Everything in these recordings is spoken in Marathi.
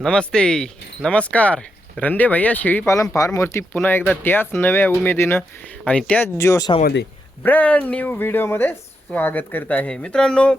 नमस्ते नमस्कार. रंदे भैया शेळीपालन फार्मवरती पुन्हा एकदा त्याच नव्या उमेदीनं आणि त्याच जोशामध्ये ब्रँड न्यू व्हिडिओमध्ये स्वागत करीत आहे. मित्रांनो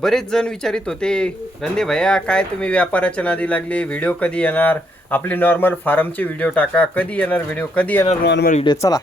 बरेच जण विचारित होते रंदे भैया काय तुम्ही व्यापाराच्या नादी लागले? व्हिडिओ कधी येणार? आपले नॉर्मल फार्मचे व्हिडिओ टाका. कधी येणार व्हिडिओ कधी येणार नॉर्मल व्हिडिओ चला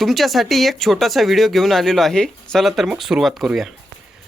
तुमच्यासाठी एक छोटासा व्हिडिओ घेऊन आलेलो आहे. चला तर मग सुरुवात करूया.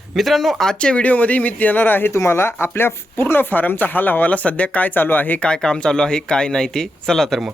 मित्रांनो आजच्या व्हिडिओमध्ये मी देणार आहे तुम्हाला आपल्या पूर्ण फार्मचा हाल हवाला सध्या काय चालू आहे काय काम चालू आहे काय नाही ते. चला तर मग.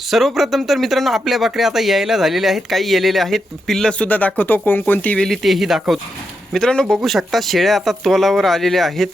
सर्वप्रथम तर मित्रांनो आपल्या बकऱ्या आता यायला झालेल्या आहेत काही येलेल्या आहेत. पिल्लंसुद्धा दाखवतो कोणकोणती वेली तेही दाखवतो. मित्रांनो बघू शकता शेळ्या आता तोलावर आलेल्या आहेत.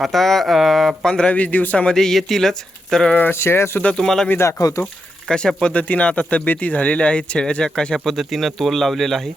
आता पंधरा वीस दिवसामध्ये येतीलच तर शेळ्यासुद्धा तुम्हाला मी दाखवतो. कशा पद्धतीनं आता तब्येती झालेल्या आहेत शेळ्याच्या कशा पद्धतीनं तोल लावलेला आहे.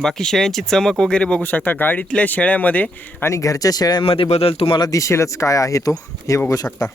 बाकी शेळ्यांची चमक वगैरे बघू शकता. गाडीतल्या शेळ्यामध्ये आणि घरच्या शेळ्यांमध्ये बदल तुम्हाला दिसेलच काय आहे तो. हे बघू शकता.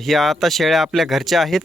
ह्या आता शेळ्या आपल्या घरच्या आहेत.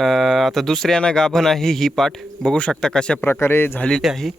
आता दुसऱ्यांना गाभण आहे ही पाठ. बघू शकता कशा प्रकारे झालेली आहे.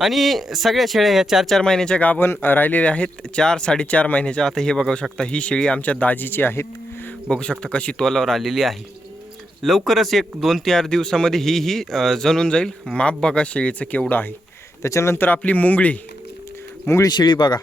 आणि सगळ्या शेळ्या ह्या चार चार महिन्याच्या गाभण राहिलेल्या आहेत. चार साडेचार महिन्याच्या. आता हे बघू शकता ही शेळी आमच्या दाजीची आहेत. बघू शकता कशी तोलावर आलेली आहे. लवकरच एक दोन चार दिवसामध्ये ही ही जणून जाईल. माप बघा शेळीचं केवढं आहे. त्याच्यानंतर आपली मुंगळी. मुंगळी शेळी बघा.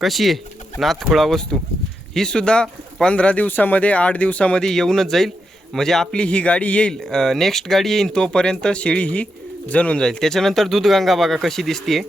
कशी आहे? नाथखोळा वस्तू. ही सुद्धा पंधरा दिवसामध्ये आठ दिवसामध्ये येऊनच जाईल. म्हणजे आपली ही गाडी येईल. नेक्स्ट गाडी येईल तोपर्यंत शेळी ही जणून जाईल. त्याच्यानंतर दूधगंगा बघा कशी दिसते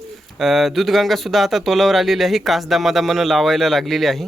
दूधगंगासुद्धा आता तोलावर आलेली आहे. कासदामादामानं लावायला लागलेली आहे.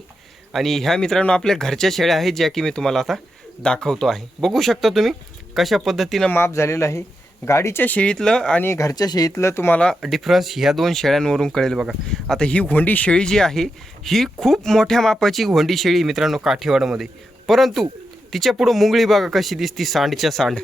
आणि ह्या मित्रांनो आपल्या घरच्या शेळ्या आहेत ज्या की मी तुम्हाला आता दाखवतो आहे. बघू शकता तुम्ही कशा पद्धतीनं माप झालेलं आहे. गाडीच्या शेळीतलं आणि घरच्या शेळीतलं तुम्हाला डिफरन्स ह्या दोन शेळ्यांवरून कळेल बघा. आता ही घोंडी शेळी जी आहे ही खूप मोठ्या मापाची घोंडी शेळी मित्रांनो काठीवाडमध्ये. परंतु तिच्या पुढं मुंगळी बघा कशी दिसती सांडच्या सांड.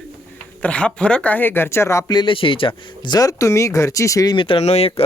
तर हा फरक आहे घरच्या रापलेल्या शेळीच्या जर तुम्ही घरची शेळी मित्रांनो एक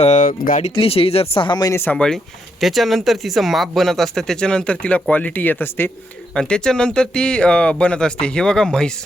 गाडीतली शेळी जर सहा महिने सांभाळली त्याच्यानंतर तिचं माप बनत असतं त्याच्यानंतर तिला क्वालिटी येत असते आणि त्याच्यानंतर ती बनत असते. हे बघा म्हैस.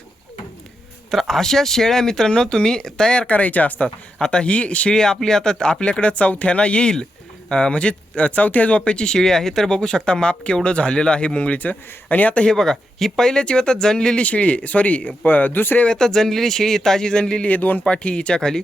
तर अशा शेळ्या मित्रांनो तुम्ही तयार करायच्या असतात. आता ही शेळी आपली आता आपल्याकडं चौथ्याना येईल. म्हणजे चौथ्या झोप्याची शेळी आहे तर बघू शकता माप केवढं झालेलं आहे मुंगळीचं. आणि आता हे बघा ही पहिल्याच वेतात जनलेली शेळी आहे. सॉरी प दुसऱ्या वेतात जनलेली शेळी ताजी जनलेली आहे दोन पाठी हिच्या खाली.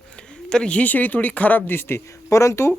तर ही शेळी थोडी खराब दिसते. परंतु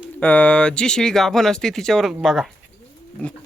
जी शेळी गाभण असते तिच्यावर बघा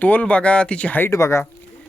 तोल बघा तिची हाईट बघा.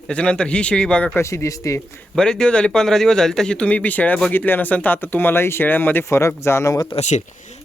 त्याच्यानंतर ही शेळी बघा कशी दिसते. बरेच दिवस झाले पंधरा दिवस झाले तशी तुम्ही बी शेळ्या बघितल्या नसेल तर आता तुम्हालाही शेळ्यांमध्ये फरक जाणवत असेल.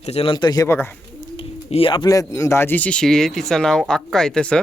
त्याच्यानंतर हे बघा ही आपल्या दाजीची शेळी आहे तिचं नाव अक्का आहे तसं.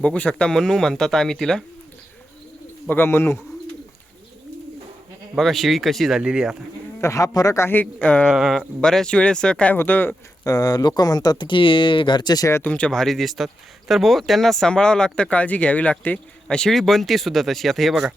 बघू शकता मनू म्हणतात आम्ही तिला. बघा मनू बघा शेळी कशी झालेली आहे आता. तर हा फरक आहे बऱ्याच वेळेस काय होतं लोक म्हणतात की घरच्या शेळ्या तुमच्या भारी दिसतात. तर भाऊ त्यांना सांभाळावं लागतं काळजी घ्यावी लागते. आणि शेळी बनते सुद्धा तशी. आता हे बघा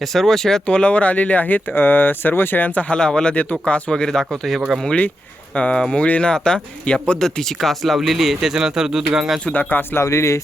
या सर्व शेळ्या तोलावर आलेल्या आहेत. सर्व शेळ्यांचा हाला हवाला देतो. कास वगैरे दाखवतो. हे बघा मुंगळी. मुंगळीनं आता या पद्धतीची कास लावलेली आहे. त्याच्यानंतर दूधगंगांसुद्धा कास लावलेली आहे.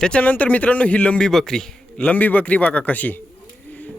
त्याच्यानंतर मित्रांनो ही लंबी बकरी. लंबी बकरी बघा कशी. आहे.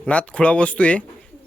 नात खुळा वस्तू आहे.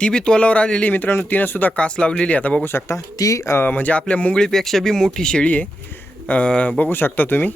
ती बी तोलावर आलेली मित्रांनो तिनं सुद्धा कास लावलेली आहे. आता बघू शकता. ती म्हणजे आपल्या मुंगळीपेक्षा बी मोठी शेळी आहे. बघू शकता तुम्ही.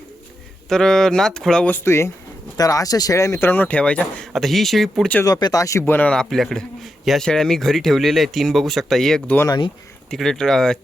तर नातखुळा वस्तू आहे. तर अशा शेळ्या मित्रांनो ठेवायच्या. आता ही शेळी पुढच्या झोप्यात अशी बनणार आपल्याकडे. ह्या शेळ्या मी घरी ठेवलेल्या आहे तीन बघू शकता. एक दोन आणि तिकडे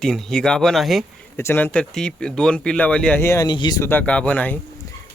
तीन. ही गाभण आहे. त्याच्यानंतर ती दोन पिल्लावाली आहे आणि ही सुद्धा गाभण आहे.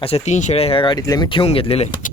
अशा तीन शेळ्या ह्या गाडीतल्या मी ठेवून घेतलेल्या आहे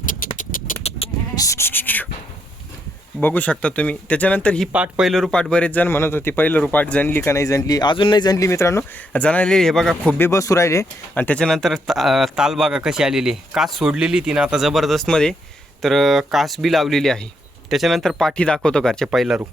बघू शकता तुम्ही. त्याच्यानंतर ही पाठ पहिलं पाठ बरेच जण म्हणत होती पहिलं पाठ जणली का नाही जणली? अजून नाही जणली मित्रांनो. जणालेली हे बघा खुब्बे बसू राहिले. आणि त्याच्यानंतर ता तालबागा ताल बघा कशी आलेली आहे? कास सोडलेली तिनं आता जबरदस्तमध्ये. तर कास बी लावलेली आहे. त्याच्यानंतर पाठी दाखवतो घरच्या पहिलरू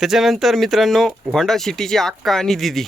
त्याच्यानंतर मित्रांनो होंडा सिटीची अक्का आणि दिदी.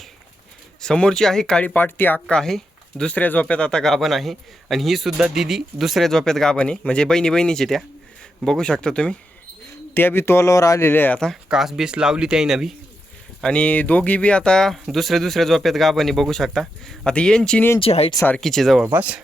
समोरची आहे काळी पाट ती अक्का आहे. दुसऱ्या झोप्यात आता गाभण आहे. आणि ही सुद्धा दिदी दुसऱ्या झोप्यात गाभण आहे. म्हणजे बहिणी बहिणीची त्या. बघू शकता तुम्ही. त्या बी तोलावर आलेल्या आहे आता. कास बीस लावली त्याईनं बी. आणि दोघी बी आता दुसऱ्या दुसऱ्या झोप्यात गाभणी बघू शकता. आता यांची यांची हाईट सारखीची जवळपास.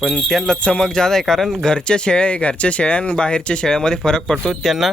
पण त्यांना चमक जादा आहे कारण घरच्या शेळ्या आहे घरच्या शेळ्या आणि बाहेरच्या शेळ्यामध्ये फरक पडतो. त्यांना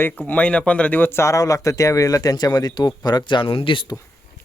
एक महिना पंधरा दिवस चारावं लागतं त्यावेळेला त्यांच्यामध्ये तो फरक जाणून दिसतो.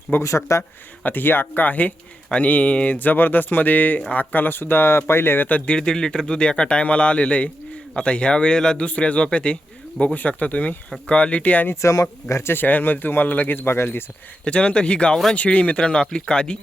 बघू शकता. आता ही अक्का आहे आणि जबरदस्तमध्ये अक्कालासुद्धा पहिल्या आता दीड दीड लिटर दूध एका टायमाला आलेलं आहे. आता ह्या वेळेला दुसऱ्या झोप्यात आहे. बघू शकता तुम्ही. क्वालिटी आणि चमक घरच्या शेळ्यांमध्ये तुम्हाला लगेच बघायला दिसत त्याच्यानंतर ही गावरान शेळी मित्रांनो आपली कादी.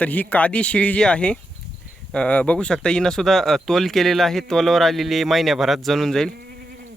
तर ही कादी शेळी जी आहे बघू शकता हिनंसुद्धा तोल केलेला आहे. तोलावर आलेली आहे महिन्याभरात जणून जाईल.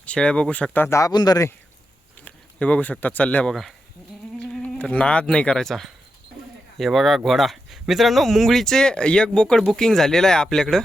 शेळ्या बघू शकता. दाबून धर रे. हे बघू शकता चालल्या बघा. तर नाद नाही करायचा. हे बघा घोडा. मित्रांनो मुंगळीचे एक बोकड बुकिंग झालेलं आहे आपल्याकडं.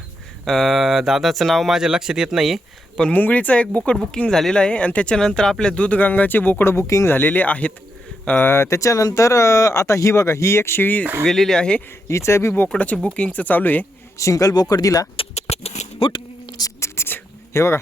दादाचं नाव माझ्या लक्षात येत नाही पण मुंगळीचं एक बोकड बुकिंग झालेलं आहे आणि त्याच्यानंतर आपल्या दूधगंगाचे बोकड बुकिंग झालेले आहेत. त्याच्यानंतर आता ही बघा ही एक शेळी वेलेली आहे. हिचं बी बोकडाचे बुकिंगचं चालू आहे. सिंगल बोकड दिला. हुट. हे बघा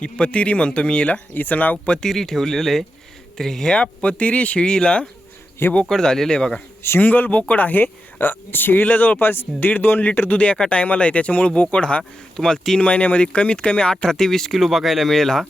ही पतिरी म्हणतो मी हिला. हिचं नाव पतिरी ठेवलेलं आहे. तर ह्या पतिरी शेळीला हे बोकड झालेलं आहे बघा. सिंगल बोकड आहे. शेळीला जवळपास दीड दोन लिटर दूध एका टायमाला आहे. त्याच्यामुळे बोकड हा तुम्हाला तीन महिन्यामध्ये कमीत कमी अठरा ते वीस किलो बघायला मिळेल हा.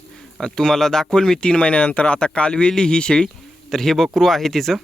तुम्हाला दाखवेल मी तीन महिन्यानंतर. आता कालवेली ही शेळी. तर हे बकरू आहे तिचं.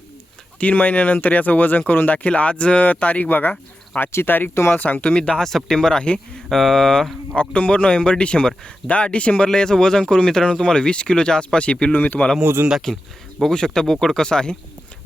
तीन महिन्यानंतर याचं वजन करून दाखेल. आज तारीख बघा. आजची तारीख तुम्हाला सांगतो मी. दहा सप्टेंबर आहे. October October November December. दहा डिसेंबरला याचं वजन करू मित्रांनो तुम्हाला वीस किलोच्या आसपास हे पिल्लू मी तुम्हाला मोजून दाखीन. बघू शकता बोकड कसं आहे.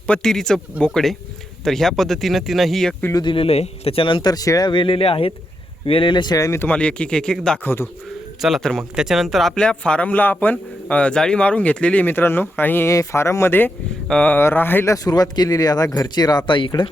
पतिरीचं बोकडे तर ह्या पद्धतीनं तिनं ही एक पिल्लू दिलेलं आहे. त्याच्यानंतर शेळ्या वेलेल्या आहेत. वेलेल्या शेळ्या मी तुम्हाला एक एक एक एक दाखवतो. चला तर मग. त्याच्यानंतर आपल्या फार्मला आपण जाळी मारून घेतलेली आहे मित्रांनो. आणि फार्ममध्ये राहायला सुरुवात केलेली आहे. आता घरची राहता इकडं.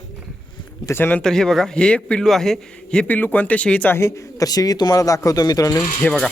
त्याच्यानंतर हे बघा हे एक पिल्लू आहे. हे पिल्लू कोणत्या शेळीचं आहे? तर शेळी तुम्हाला दाखवतो मित्रांनो. हे बघा.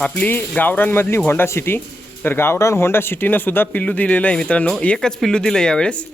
आपली गावरांमधली होंडा सिटी. तर गावरान होंडा सिटीनं सुद्धा पिल्लू दिलेलं आहे मित्रांनो. एकच पिल्लू दिलं यावेळेस.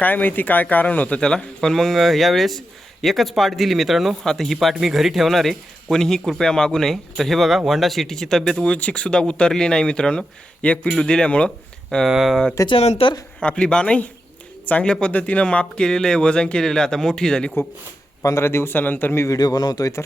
काय माहिती काय कारण होतं त्याला. पण मग यावेळेस एकच पाठ दिली मित्रांनो. आता ही पाठ मी घरी ठेवणार आहे. कोणीही कृपया मागू नये. तर हे बघा होंडा सिटीची तब्येत उंचीकसुद्धा उतरली नाही मित्रांनो. एक पिल्लू दिल्यामुळं. त्याच्यानंतर आपली बानाई चांगल्या पद्धतीनं माप केलेलं आहे वजन केलेलं आहे. आता मोठी झाली खूप. पंधरा दिवसानंतर मी व्हिडिओ बनवतो आहे तर.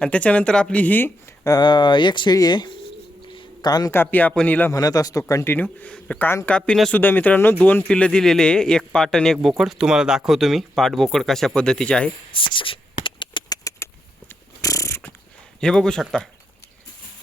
आणि त्याच्यानंतर आपली ही एक शेळी आहे. कानकापी आपण हिला म्हणत असतो कंटिन्यू तर कानकापीनं सुद्धा मित्रांनो दोन पिल्लं दिलेले आहे. एक पाट आणि एक बोकड. तुम्हाला दाखवतो मी पाट बोकड कशा पद्धतीचे आहे. हे बघू शकता.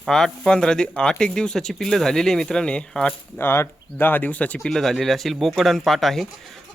आठ पंधरा दि आठ एक दिवसाची पिल्लं झालेली आहे मित्रांनी आठ आठ दहा दिवसाची पिल्लं झालेली असेल. बोकड आणि पाट आहे.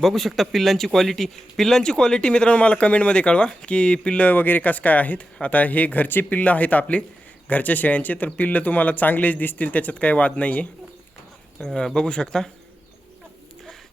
बघू शकता पिल्लांची क्वालिटी पिल्लांची क्वालिटी मित्रांनो मला कमेंटमध्ये कळवा की पिल्लं वगैरे कसं काय आहेत. आता हे घरचे पिल्लं आहेत आपले. घरच्या शेळ्यांचे तर पिल्लं तुम्हाला चांगलेच दिसतील त्याच्यात काही वाद नाही आहे बघू शकता.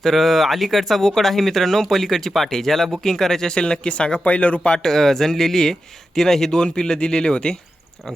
तर अलीकडचा बोकड आहे मित्रांनो पलीकडची पाट आहे. ज्याला बुकिंग करायची असेल नक्की सांगा. पहिलं रुपाट पाट आहे. तिनं ही दोन पिल्लं दिलेले होते.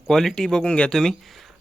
क्वालिटी बघून घ्या तुम्ही.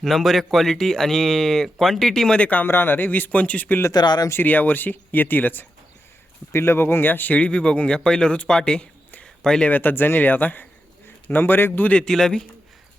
नंबर एक क्वालिटी आणि क्वांटिटीमध्ये काम राहणार आहे. वीस पंचवीस पिल्लं तर आरामशीर यावर्षी येतीलच. पिल्लं बघून घ्या शेळी बी बघून घ्या. पहिलं रोज पाट आहे. पहिल्या वेतात जणेल आहे आता. नंबर एक दूध आहे तिला बी.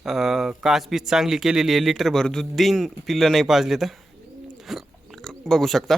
काच बीच चांगली केलेली आहे लिटरभर दूध देईन पिल्लं नाही पाजले तर? बघू शकता.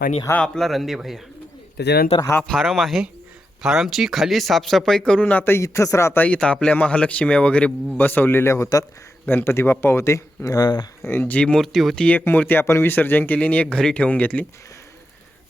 आणि हा आपला रंदे भैया. त्याच्यानंतर हा फारम आहे. फारमची खाली साफसफाई करून आता इथंच राहता इथं आपल्या महालक्ष्म्या वगैरे बसवलेल्या होतात. गणपती बाप्पा होते. जी मूर्ती होती एक मूर्ती आपण विसर्जन केली आणि एक घरी ठेवून घेतली.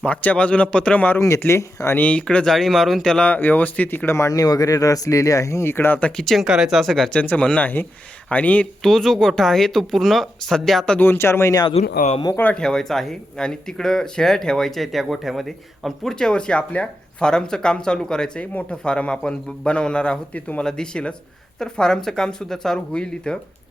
मागच्या बाजूनं पत्र मारून घेतले आणि इकडं जाळी मारून त्याला व्यवस्थित इकडं मांडणी वगैरे रचलेली आहे. इकडं आता किचन करायचं असं घरच्यांचं म्हणणं आहे. आणि तो जो गोठा आहे तो पूर्ण सध्या आता दोन चार महिने अजून मोकळा ठेवायचा आहे आणि तिकडं शेळ्या ठेवायच्या आहे त्या गोठ्यामध्ये. आणि पुढच्या वर्षी आपल्या फार्मचं काम चालू करायचं आहे. मोठं फार्म आपण ब- बनवणार आहोत ते तुम्हाला दिसेलच. तर फार्मचं कामसुद्धा चालू होईल इथं.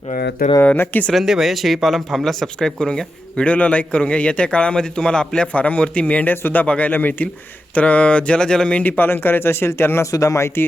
तर नक्कीच रंदे भैया शेळीपालन फार्मला सबस्क्राईब करून घ्या. व्हिडिओला लाईक करून घ्या. येत्या काळामध्ये तुम्हाला आपल्या फार्मवरती मेंढ्यासुद्धा बघायला मिळतील. तर ज्याला ज्याला मेंढी पालन करायचं असेल त्यांनासुद्धा माहिती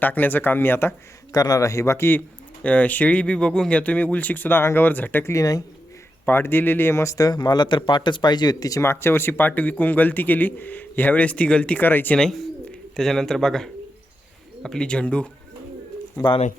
टाकण्याचं काम मी आता करणार आहे. बाकी शेळी बी बघून घ्या तुम्ही. उलशीकसुद्धा अंगावर झटकली नाही. पाठ दिलेली आहे मस्त. मला तर पाटच पाहिजे होती. तिची मागच्या वर्षी पाट विकून गलती केली. ह्यावेळेस ती गलती करायची नाही. त्याच्यानंतर बघा. आपली झेंडू. बा नाही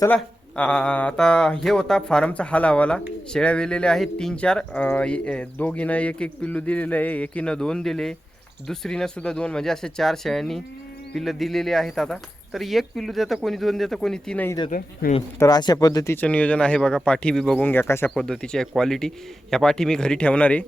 चला. आता हे होता फार्मचा हाल हवाला. शेळ्या वेलेल्या आहेत तीन चार. दोघीनं एक एक पिल्लू दिलेलं आहे. एकीनं दोन दिले. दुसरीनं सुद्धा दोन. म्हणजे असे चार शेळ्यांनी पिल्लं दिलेली आहेत आता. तर एक पिल्लू देतं कोणी दोन देतं कोणी तीनही देतं. तर अशा पद्धतीचं नियोजन आहे बघा. पाठी बी बघून घ्या कशा पद्धतीची आहे क्वालिटी ह्या पाठी मी घरी ठेवणार आहे.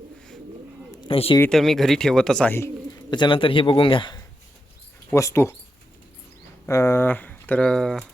आणि शेळी तर मी घरी ठेवतच आहे. त्याच्यानंतर हे बघून घ्या. वस्तू. तर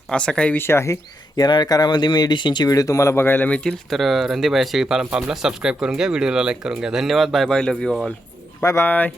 असा काही विषय आहे. येणाऱ्या काळामध्ये मेडिसिनचे व्हिडिओ तुम्हाला बघायला मिळतील. तर अं, रंदेबाया शेळी पालम फार्मला सबस्क्राईब करून घ्या. व्हिडिओला लाईक करून घ्या. धन्यवाद. Bye bye love you all bye bye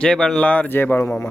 जय बाळलार जय बाळू मामा